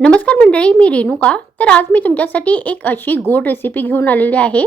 नमस्कार मंडळी मी रेणुका. तर आज मी तुमच्यासाठी एक अशी गोड रेसिपी घेऊन आलेली आहे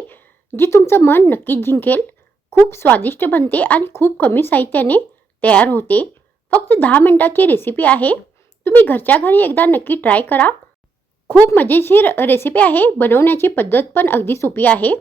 जी तुमचं मन नक्कीच जिंकेल खूप स्वादिष्ट बनते आणि खूप कमी साहित्याने तयार होते. फक्त दहा मिनटाची रेसिपी आहे. तुम्ही घरच्या घरी एकदा नक्की ट्राय करा. खूप मजेशीर रेसिपी आहे बनवण्याची पद्धत पण अगदी सोपी आहे.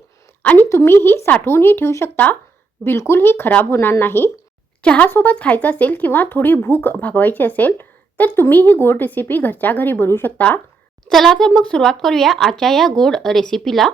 आणि तुम्ही ही साठवूनही ठेवू शकता बिलकुलही खराब होणार नाही. चहासोबत खायचं असेल किंवा थोडी भूक भागवायची असेल तर तुम्ही ही गोड रेसिपी घरच्या घरी बनवू शकता. चला तर मग सुरुवात करूया आजच्या या गोड रेसिपीला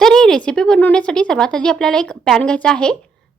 तर ही रेसिपी बनवण्यासाठी सर्वात आधी आपल्याला एक पॅन घ्यायचा आहे.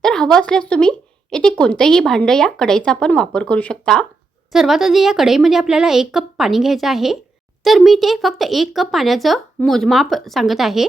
तर हवं असल्यास तुम्ही येथे कोणतंही भांडं या कढईचा पण वापर करू शकता. सर्वात आधी या कढईमध्ये आपल्याला एक कप पाणी घ्यायचं आहे. तर मी ते फक्त एक कप पाण्याचं मोजमाप सांगत आहे.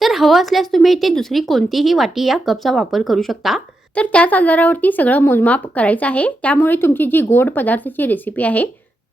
तर हवं असल्यास तुम्ही इथे दुसरी कोणतीही वाटी या कपचा वापर करू शकता. तर त्याच आधारावरती सगळं मोजमाप करायचं आहे. त्यामुळे तुमची जी गोड पदार्थाची रेसिपी आहे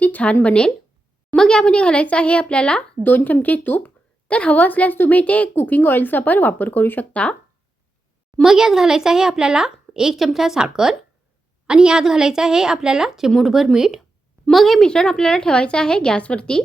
ती छान बनेल. मग यामध्ये घालायचं आहे आपल्याला दोन चमचे तूप. तर हवं असल्यास तुम्ही ते कुकिंग ऑइलचा पण वापर करू शकता. मग यात घालायचं आहे आपल्याला एक चमचा साखर. आणि यात घालायचं आहे आपल्याला चिमूटभर मीठ. मग हे मिश्रण आपल्याला ठेवायचं आहे गॅसवरती.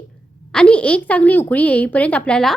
आणि एक चांगली उकळी येईपर्यंत आपल्याला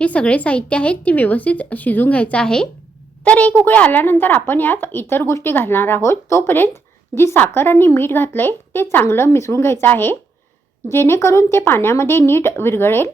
हे सगळे साहित्य आहेत ते व्यवस्थित शिजून घ्यायचं आहे. तर एक उकळी आल्यानंतर आपण यात इतर गोष्टी घालणार आहोत. तोपर्यंत जी साखर आणि मीठ घातलं आहे ते चांगलं मिसळून घ्यायचं आहे. जेणेकरून ते पाण्यामध्ये नीट विरघळेल.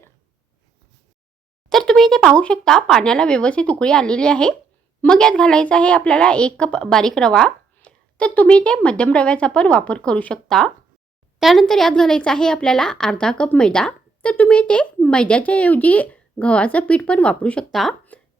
तर तुम्ही इथे पाहू शकता पाण्याला व्यवस्थित उकळी आलेली आहे. मग यात घालायचं आहे आपल्याला एक कप बारीक रवा. तर तुम्ही ते मध्यम रव्याचा पण वापर करू शकता. त्यानंतर यात घालायचं आहे आपल्याला अर्धा कप मैदा. तर तुम्ही ते मैद्याच्या ऐवजी गव्हाचं पीठ पण वापरू शकता.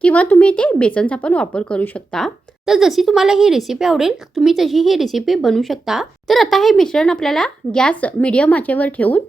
किंवा तुम्ही ते बेसनचा पण वापर करू शकता. तर जशी तुम्हाला ही रेसिपी आवडेल तुम्ही तशी ही रेसिपी बनवू शकता. तर आता हे मिश्रण आपल्याला गॅस मिडियम आचेवर ठेवून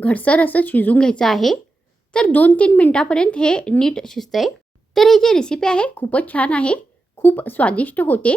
घडसर असं शिजून घ्यायचं आहे. तर दोन तीन मिनटापर्यंत हे नीट शिजतंय. तर ही जी रेसिपी आहे खूपच छान आहे. खूप स्वादिष्ट होते.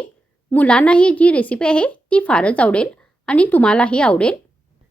मुलांना ही जी रेसिपी आहे ती फारच आवडेल आणि तुम्हालाही आवडेल.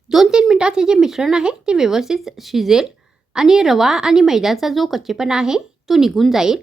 दोन तीन मिनटात हे जे मिश्रण आहे ते व्यवस्थित शिजेल आणि रवा आणि मैद्याचा जो कच्चेपणा आहे तो निघून जाईल.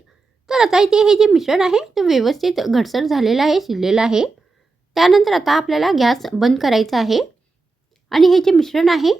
तर आता इथे हे जे मिश्रण आहे ते व्यवस्थित घडसर झालेलं आहे शिजलेलं आहे. त्यानंतर आता आपल्याला गॅस बंद करायचा आहे. आणि हे जे मिश्रण आहे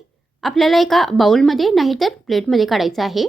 आपल्याला एका बाउलमध्ये नाहीतर प्लेटमध्ये काढायचं आहे.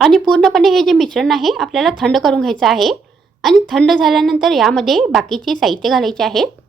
आणि पूर्णपणे हे जे मिश्रण आहे आपल्याला थंड करून घ्यायचं आहे. आणि थंड झाल्यानंतर यामध्ये बाकीचे साहित्य घालायचे आहेत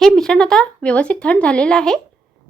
हे मिश्रण आता व्यवस्थित थंड झालेलं आहे.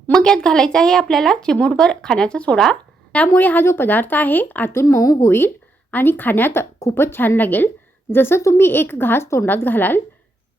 मग यात घालायचं आहे आपल्याला चिमूटभर खाण्याचा सोडा. त्यामुळे हा जो पदार्थ आहे आतून मऊ होईल. आणि खाण्यात खूपच छान लागेल. जसं तुम्ही एक घास तोंडात घालाल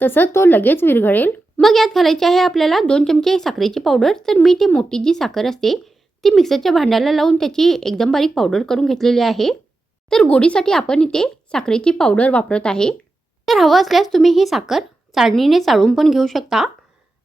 तसं तो लगेच विरघळेल. मग यात घालायची आहे आपल्याला दोन चमचे साखरेची पावडर. तर मी ती मोठी जी साखर असते ती मिक्सरच्या भांड्याला लावून त्याची एकदम बारीक पावडर करून घेतलेली आहे. तर गोडीसाठी आपण इथे साखरेची पावडर वापरत आहे. तर हवं असल्यास तुम्ही ही साखर चाळणीने चाळून पण घेऊ शकता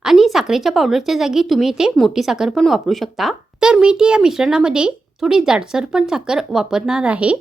आणि साखरेच्या पावडरच्या जागी तुम्ही इथे मोठी साखर पण वापरू शकता. तर मी ती या मिश्रणामध्ये थोडी जाडसर पण साखर वापरणार आहे.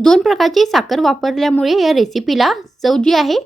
दोन प्रकारची साखर वापरल्यामुळे या रेसिपीला चव जी आहे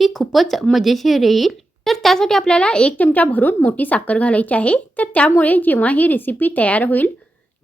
ती खूपच मजेशीर येईल. तर त्यासाठी आपल्याला एक चमचा भरून मोठी साखर घालायची आहे. तर त्यामुळे जेव्हा ही रेसिपी तयार होईल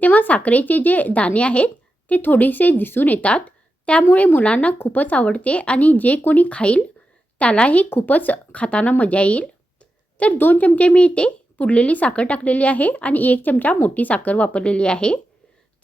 तेव्हा साखरेचे जे दाणे आहेत ते थोडेसे दिसून येतात. त्यामुळे मुलांना खूपच आवडते आणि जे कोणी खाईल त्यालाही खूपच खाताना मजा येईल. तर दोन चमचे मी इथे पुरलेली साखर टाकलेली आहे आणि एक चमचा मोठी साखर वापरलेली आहे.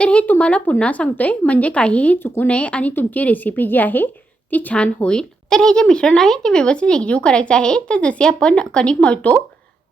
तर हे तुम्हाला पुन्हा सांगतोय म्हणजे काहीही चुकू नये आणि तुमची रेसिपी जी आहे ती छान होईल. तर हे जे मिश्रण आहे ते व्यवस्थित एकजीव करायचं आहे. तर जसे आपण कणिक मळतो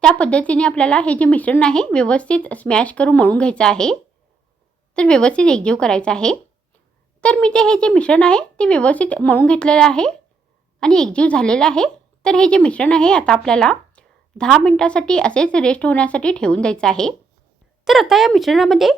त्या पद्धतीने आपल्याला हे जे मिश्रण आहे व्यवस्थित स्मॅश करून मळून घ्यायचं आहे. तर व्यवस्थित एकजीव करायचं आहे. तर मी ते हे जे मिश्रण आहे ते व्यवस्थित मळून घेतलेलं आहे आणि एकजीव झालेलं आहे. तर हे जे मिश्रण आहे आता आपल्याला दहा मिनटासाठी असेच रेस्ट होण्यासाठी ठेवून द्यायचं आहे. तर आता या मिश्रणामध्ये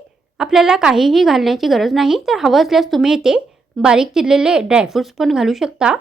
आपल्याला काहीही घालण्याची गरज नाही तर हवं असल्यास तुम्ही येते बारीक चिरलेले ड्रायफ्रूट्स पण घालू शकता.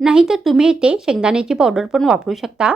नाही तर तुम्ही येते शेंगदाण्याची पावडर पण वापरू शकता.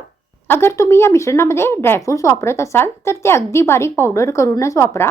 अगर तुम्ही या मिश्रणामध्ये ड्रायफ्रूट्स वापरत असाल तर ते अगदी बारीक पावडर करूनच वापरा.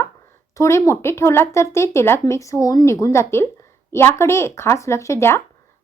थोडे मोठे ठेवलात तर ते तेलात मिक्स होऊन निघून जातील. याकडे खास लक्ष द्या.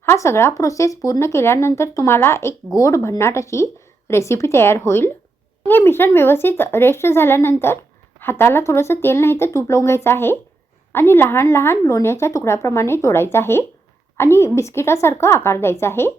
हा सगळा प्रोसेस पूर्ण केल्यानंतर तुम्हाला एक गोड भन्नाट अशी रेसिपी तयार होईल. हे मिश्रण व्यवस्थित रेस्ट झाल्यानंतर हाताला थोडंसं तेल नाही तर तूप लावून घ्यायचं आहे. आणि लहान लहान लोण्याच्या तुकड्याप्रमाणे तोडायचं आहे. आणि बिस्किटासारखं आकार द्यायचा आहे.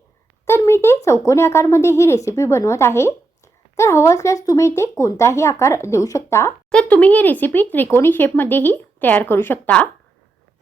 तर मी ते चौकोनी आकारमध्ये ही रेसिपी बनवत आहे. तर हवं असल्यास तुम्ही इथे कोणताही आकार देऊ शकता. तर तुम्ही ही रेसिपी त्रिकोणी शेपमध्येही तयार करू शकता.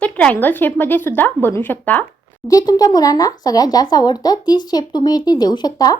तर ट्रायंगल शेपमध्ये सुद्धा बनवू शकता. जे तुमच्या मुलांना सगळ्यात जास्त आवडतं तीच शेप तुम्ही इथे देऊ शकता.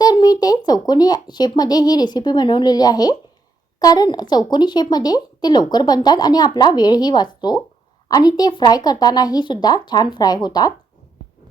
तर मी ते चौकोनी शेपमध्ये ही रेसिपी बनवलेली आहे. कारण चौकोनी शेपमध्ये ते लवकर बनतात आणि आपला वेळही वाचतो. आणि ते फ्राय करतानाही सुद्धा छान फ्राय होतात.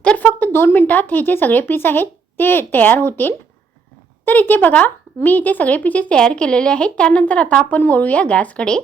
तर फक्त दोन मिनटात हे जे सगळे पीस आहेत ते तयार होतील. तर इथे बघा मी इथे सगळे पीसेस तयार केलेले आहेत. त्यानंतर आता आपण वळूया गॅसकडे.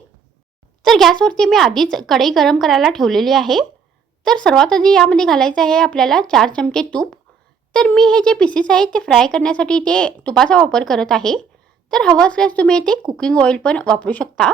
तर गॅसवरती मी आधीच कढई गरम करायला ठेवलेली आहे. तर सर्वात आधी यामध्ये घालायचं आहे आपल्याला चार चमचे तूप. तर मी हे जे पीसेस आहेत ते फ्राय करण्यासाठी ते तुपाचा वापर करत आहे. तर हवं असल्यास तुम्ही येथे कुकिंग ऑइल पण वापरू शकता.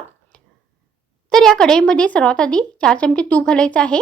तर या कढईमध्ये सर्वात आधी चार चमचे तूप घालायचं आहे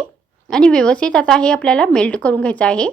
आणि व्यवस्थित आता हे आपल्याला मेल्ट करून घ्यायचं आहे.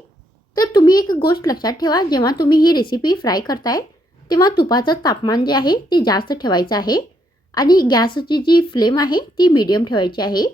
तर तुम्ही एक गोष्ट लक्षात ठेवा जेव्हा तुम्ही ही रेसिपी फ्राय करताय तेव्हा तुपाचं तापमान जे आहे ते जास्त ठेवायचं आहे आणि गॅसची जी फ्लेम आहे ती मीडियम ठेवायची आहे.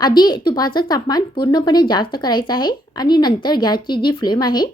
आधी तुपाचं तापमान पूर्णपणे जास्त करायचं आहे आणि नंतर गॅसची जी फ्लेम आहे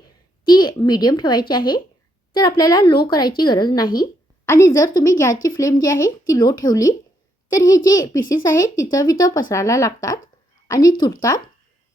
ती मीडियम ठेवायची आहे. तर आपल्याला लो करायची गरज नाही. आणि जर तुम्ही गॅसची फ्लेम जी आहे ती लो ठेवली तर हे जे पीसेस आहेत तिथं विथं पसरायला लागतात आणि तुटतात.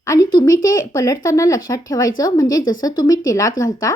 आणि तुम्ही ते पलटताना लक्षात ठेवायचं म्हणजे जसं तुम्ही तेलात घालता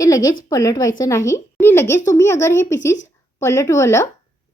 ते लगेच पलटवायचं नाही. आणि लगेच तुम्ही अगर हे पीसेस पलटवलं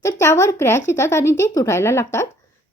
तर त्यावर क्रॅच येतात आणि ते तुटायला लागतात.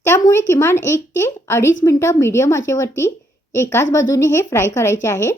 त्यामुळे किमान एक ते अडीच मिनटं मीडियम आचेवरती एकाच बाजूने हे फ्राय करायचे आहेत.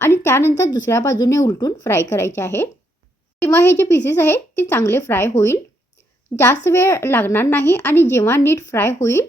आणि त्यानंतर दुसऱ्या बाजूने उलटून फ्राय करायचे आहेत. किंवा हे जे पीसेस आहेत ते चांगले फ्राय होईल. जास्त वेळ लागणार नाही आणि जेव्हा नीट फ्राय होईल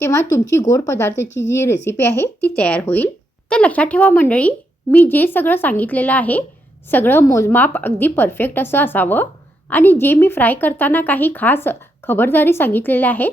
तेव्हा तुमची गोड पदार्थाची जी रेसिपी आहे ती तयार होईल. तर लक्षात ठेवा मंडळी मी जे सगळं सांगितलेलं आहे सगळं मोजमाप अगदी परफेक्ट असं असावं. आणि जे मी फ्राय करताना काही खास खबरदारी सांगितलेल्या आहेत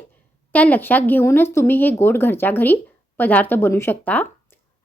त्या लक्षात घेऊनच तुम्ही हे गोड घरच्या घरी पदार्थ बनवू शकता.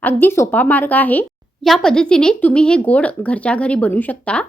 अगदी सोपा मार्ग आहे. या पद्धतीने तुम्ही हे गोड घरच्या घरी बनवू शकता.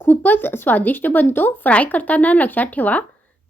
खूपच स्वादिष्ट बनतो. फ्राय करताना लक्षात ठेवा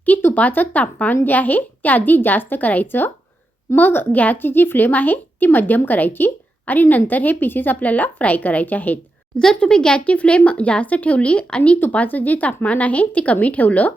की तुपाचं तापमान जे आहे ते आधी जास्त करायचं. मग गॅसची जी फ्लेम आहे ती मध्यम करायची आणि नंतर हे पीसेस आपल्याला फ्राय करायचे आहेत. जर तुम्ही गॅसची फ्लेम जास्त ठेवली आणि तुपाचं जे तापमान आहे ते कमी ठेवलं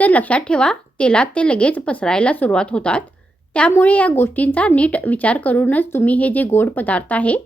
तर लक्षात ठेवा तेलात ते लगेच पसरायला सुरुवात होतात. त्यामुळे या गोष्टींचा नीट विचार करूनच तुम्ही हे जे गोड पदार्थ आहे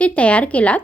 ते तयार केलात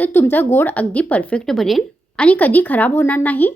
तर तुमचा गोड अगदी परफेक्ट बनेल. आणि कधी खराब होणार नाही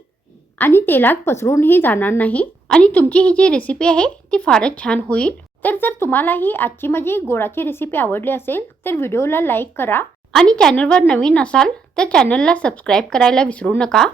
आणि तेलात पसरूनही जाणार नाही. आणि तुमची ही जी रेसिपी आहे ती फारच छान होईल. तर जर तुम्हाला ही आजची माझी गोडाची रेसिपी आवडली असेल तर व्हिडिओला लाईक करा. आणि चॅनलवर नवीन असाल तर चॅनलला सबस्क्राईब करायला विसरू नका.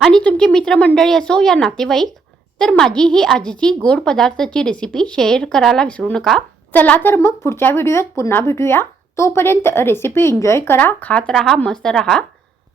आणि तुमची मित्रमंडळी असो या नातेवाईक तर माझी ही आजची गोड पदार्थाची रेसिपी शेअर करायला विसरू नका. चला तर मग पुढच्या व्हिडिओत पुन्हा भेटूया. तोपर्यंत रेसिपी एन्जॉय करा खात राहा मस्त राहा.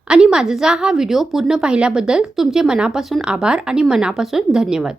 आणि माझा हा व्हिडिओ पूर्ण पाहिल्याबद्दल तुमचे मनापासून आभार आणि मनापासून धन्यवाद.